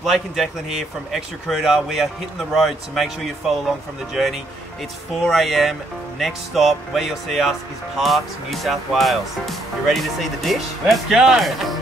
Blake and Declan here from Extra. We are hitting the road, so make sure you follow along from the journey. It's 4 a.m. Next stop, where you'll see us, is Parkes, New South Wales. You ready to see the dish? Let's go!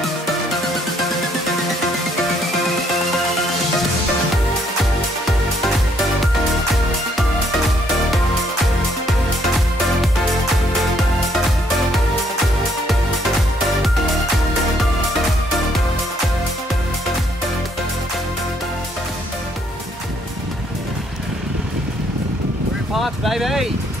Parkes, baby.